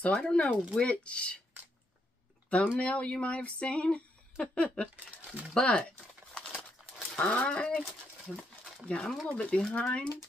So I don't know which thumbnail you might have seen, but I, yeah, I'm a little bit behind.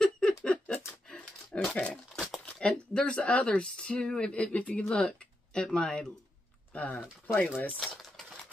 okay. And there's others too. If, if, if you look at my uh, playlist,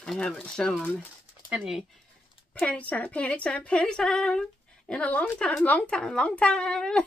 I haven't shown any panty time, panty time, panty time in a long time, long time, long time.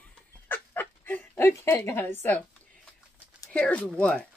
okay, guys, so here's what.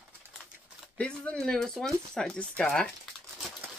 These are the newest ones I just got.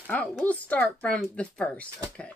Oh, we'll start from the first. Okay.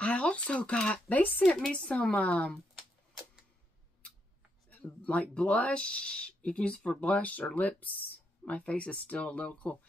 I also got, they sent me some, um, like blush. You can use it for blush or lips. My face is still a little cool.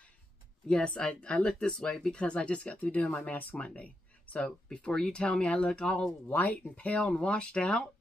Yes, I, I look this way because I just got through doing my mask Monday. So before you tell me I look all white and pale and washed out,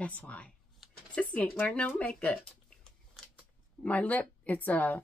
that's why. Sissy ain't wearing no makeup. My lip, it's a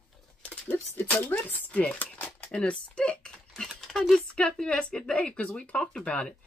lips, it's a lipstick and a stick. I just got through asking Dave because we talked about it.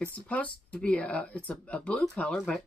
It's supposed to be a, it's a, a blue color, but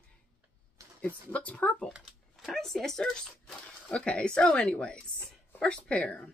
it looks purple. Hi, sisters. Okay, so anyways, first pair.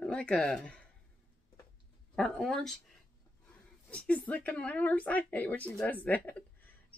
I like a burnt orange. She's licking my arms. I hate when she does that.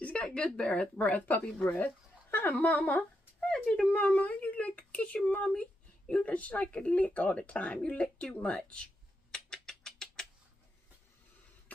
She's got good breath, breath, puppy breath. Hi, mama. Hi, little mama. You like to kiss your mommy? You just like to lick all the time. You lick too much.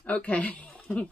Okay.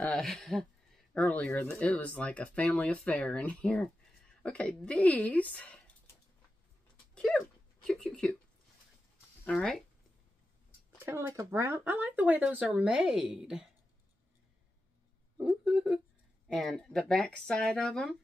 uh, earlier, it was like a family affair in here. Okay, these, cute, cute, cute, cute. All right. Kind of like a brown. I like the way those are made. Ooh. And the back side of them,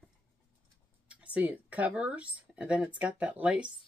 see it covers, and then it's got that lace.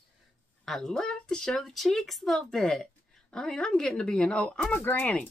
I love to show the cheeks a little bit. I mean, I'm getting to be an old, I'm a granny.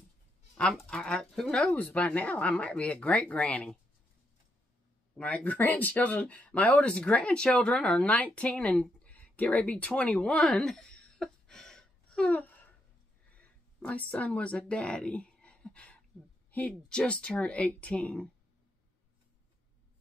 I'm, I, I, who knows, by now I might be a great granny. My grandchildren, my oldest grandchildren are 19 and get ready to be 21. my son was a daddy. He just turned 18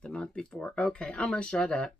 the month before. Okay, I'm going to shut up.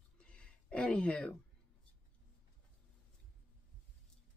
Anywho,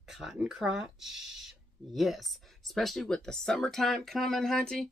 cotton crotch. Yes, especially with the summertime coming, hunty.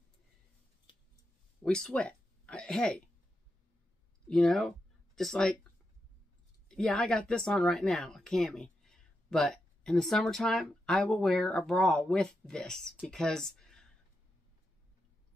We sweat. Hey, you know, just like, yeah, I got this on right now, a cami. But in the summertime, I will wear a bra with this because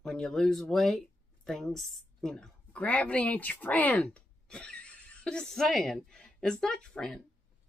when you lose weight, things, you know, gravity ain't your friend. just saying. It's not your friend.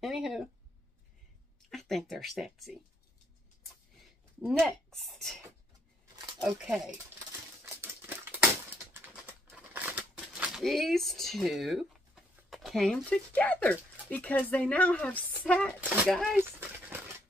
Anywho, I think they're sexy. Next. Okay. These two came together because they now have set, you guys.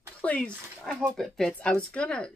Please, I hope it fits. I was going to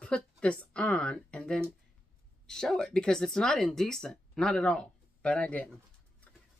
put this on and then show it because it's not indecent. Not at all. But I didn't.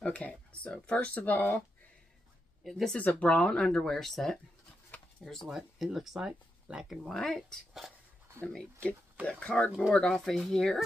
Okay, so first of all, this is a bra and underwear set. Here's what it looks like. Black and white. Let me get the cardboard off of here.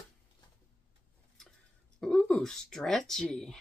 Ooh, stretchy.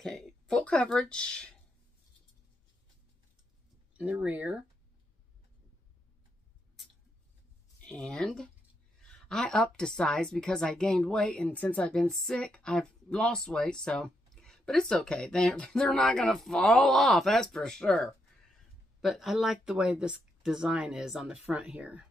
Okay, full coverage in the rear. And I upped a size because I gained weight, and since I've been sick, I've lost weight, so, but it's okay. They're, they're not going to fall off, that's for sure. But I like the way this design is on the front here.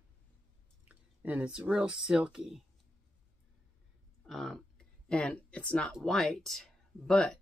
And it's real silky. Um, and it's not white, but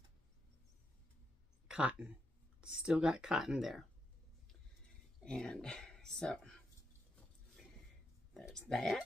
cotton. Still got cotton there. And so, there's that.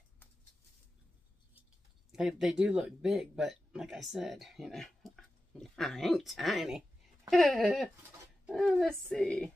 They, they do look big, but like I said, you know, I ain't tiny. let's see.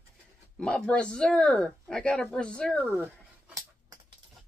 My brassiere. I got a brassiere.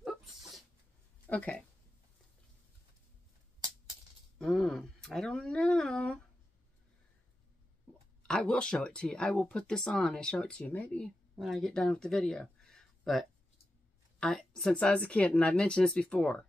Oops. Okay. Hmm. I don't know. I will show it to you. I will put this on and show it to you. Maybe when I get done with the video. But I, since I was a kid, and I've mentioned this before,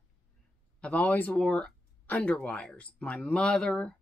I've always wore underwires. My mother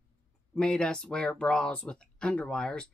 made us wear bras with underwires.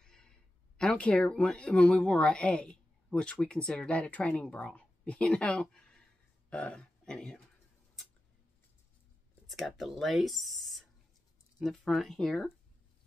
I don't care when, when we wore a A, which we considered that a training bra, you know. Uh, anyhow, it's got the lace in the front here,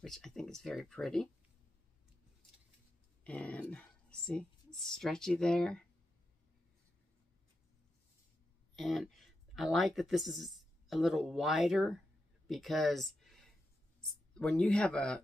which I think is very pretty. And see, stretchy there. And I like that this is a little wider because when you have a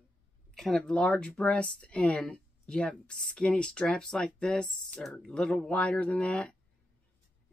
kind of large breast and you have skinny straps like this or a little wider than that,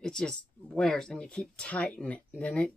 it just wears and you keep tightening it and then it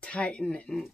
tighten it and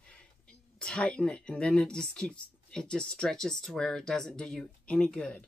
tighten it and then it just keeps it just stretches to where it doesn't do you any good.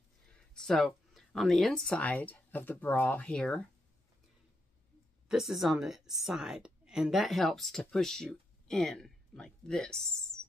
So on the inside of the bra here, this is on the side and that helps to push you in like this.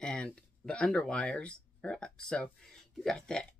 And the underwires are up. So you got that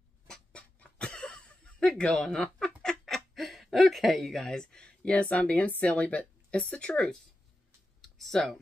going on. okay, you guys. Yes, I'm being silly, but it's the truth. So,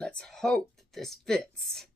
let's hope that this fits.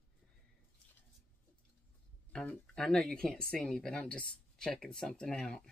Um, I know you can't see me, but I'm just checking something out.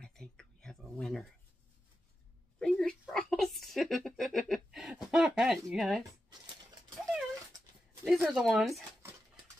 I think we have a winner. Fingers crossed. All right, you guys. These are the ones.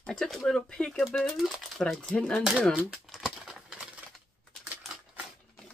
I took a little peekaboo, but I didn't undo them.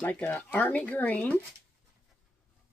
Like a army green.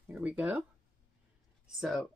Here we go. So,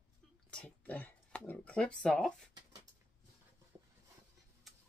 take the little clips off.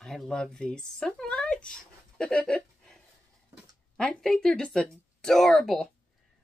I love these so much. I think they're just adorable.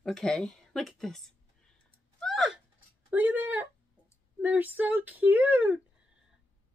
Okay, look at this. Ah, look at that. They're so cute.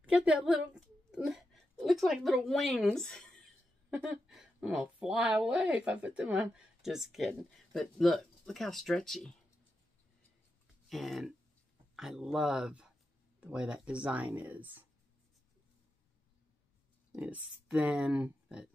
Got that little, looks like little wings. I'm to fly away if I put them on. Just kidding. But look, look how stretchy. And I love the way that design is. It's thin, but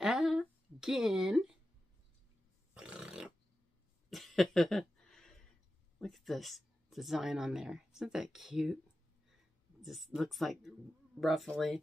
and again. Look at this design on there. Isn't that cute? Just looks like ruffly.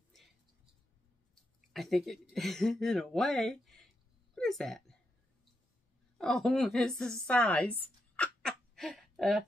I think it, in a way, what is that? Oh, it's the size. uh,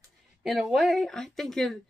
in a way, I think it,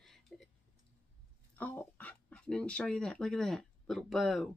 oh, I didn't show you that. Look at that little bow.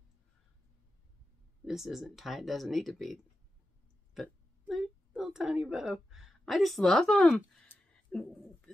This isn't tight. Doesn't need to be. But little tiny bow. I just love them.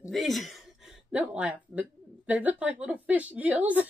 These, don't laugh, but they look like little fish gills. like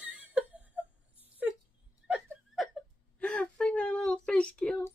that little fish gills.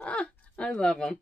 Ah, I love them.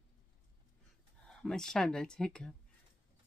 How much time did I take up?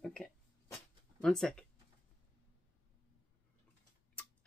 Okay. One second.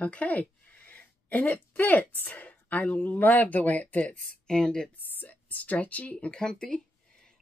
Okay. And it fits. I love the way it fits. And it's stretchy and comfy.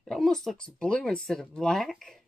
It almost looks blue instead of black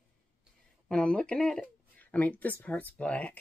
when I'm looking at it. I mean, this part's black.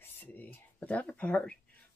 Let's see. But the other part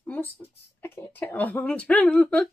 almost looks, I can't tell. I'm trying to look.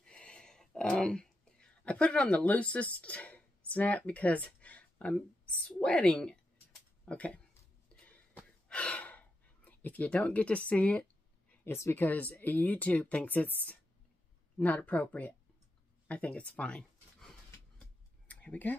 Um, I put it on the loosest snap because I'm sweating. Okay. If you don't get to see it, it's because YouTube thinks it's not appropriate. I think it's fine. Here we go.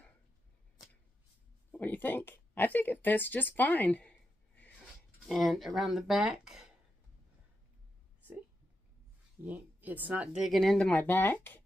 What do you think? I think it fits just fine. And around the back, see, it's not digging into my back.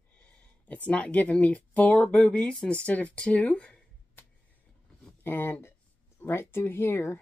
It's not giving me four boobies instead of two. And right through here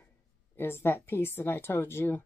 is that piece that I told you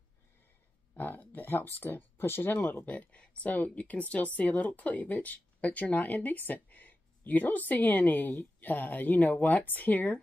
uh, that helps to push it in a little bit. So you can still see a little cleavage, but you're not indecent. You don't see any, uh, you know what's here,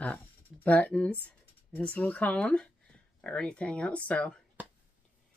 uh, buttons, we'll call them, or anything else. So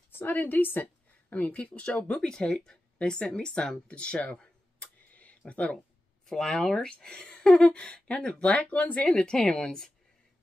it's not indecent. I mean, people show booby tape. They sent me some to show with little flowers. Got the black ones and the tan ones.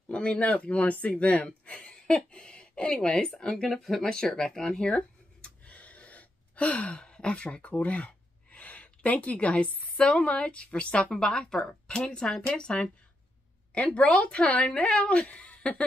Let me know if you want to see them. Anyways, I'm going to put my shirt back on here. After I cool down. thank you guys so much for stopping by for Panty Time, Panty Time, and Brawl Time now.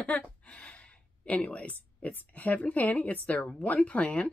Anyways, it's Heaven Panty. It's their one plan.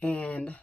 And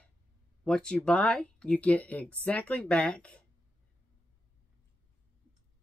what you buy, you get exactly back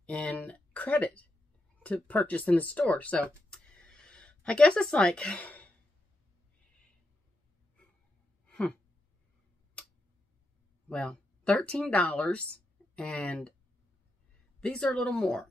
in credit to purchase in the store. So I guess it's like, hmm, well, $13 and these are a little more.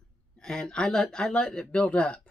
And I let, I let it build up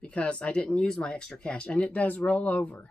because I didn't use my extra cash and it does roll over.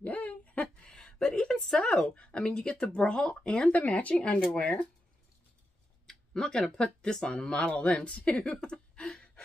Yay. but even so, I mean, you get the bra and the matching underwear. I'm not going to put this on and model them too.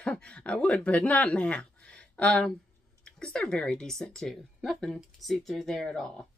I would, but not now. Um, because they're very decent too. Nothing see-through there at all.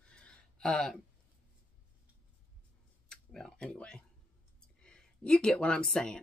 Uh, well, anyway, you get what I'm saying.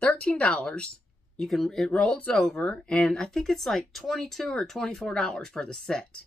$13. You can, it rolls over, and I think it's like 22 or $24 for the set.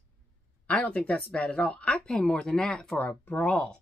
I don't think that's bad at all. I pay more than that for a bra.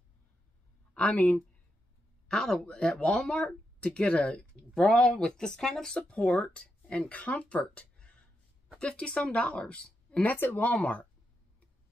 I mean, out of at Walmart to get a bra with this kind of support and comfort, 50 some dollars. And that's at Walmart.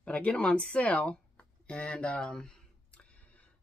But I get them on sale and um,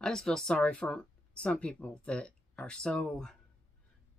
I just feel sorry for some people that are so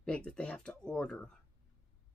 big that they have to order.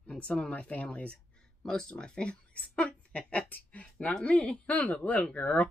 And some of my families, most of my families like that. Not me. I'm the little girl.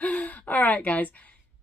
All right, guys.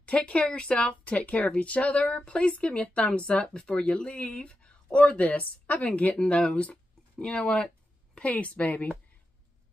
Take care of yourself. Take care of each other. Please give me a thumbs up before you leave. Or this. I've been getting those. You know what? Peace, baby.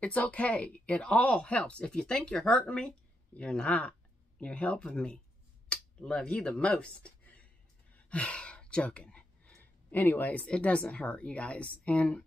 It's okay. It all helps. If you think you're hurting me, you're not. You're helping me love you the most. Joking. Anyways, it doesn't hurt, you guys. And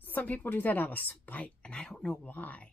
some people do that out of spite, and I don't know why.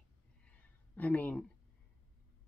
I mean,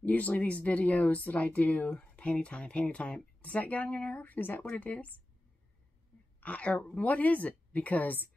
usually these videos that I do, panty time, panty time, does that get on your nerves? Is that what it is? I, or what is it? Because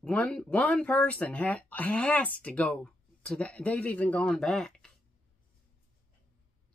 one one person ha has to go to that. They've even gone back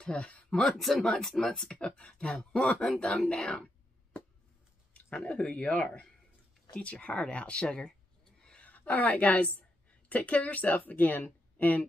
to months and months and months ago. Now, one thumb down. I know who you are. Eat your heart out, sugar. All right, guys. Take care of yourself again and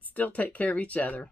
still take care of each other.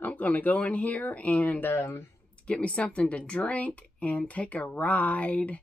I'm going to go in here and um, get me something to drink and take a ride,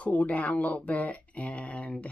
cool down a little bit, and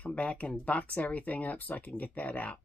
come back and box everything up so I can get that out.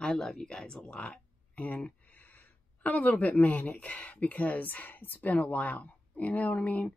I love you guys a lot. And I'm a little bit manic because it's been a while. You know what I mean?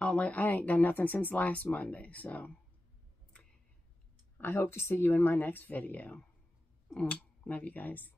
I'll, I ain't done nothing since last Monday. So I hope to see you in my next video. Mm, love you guys.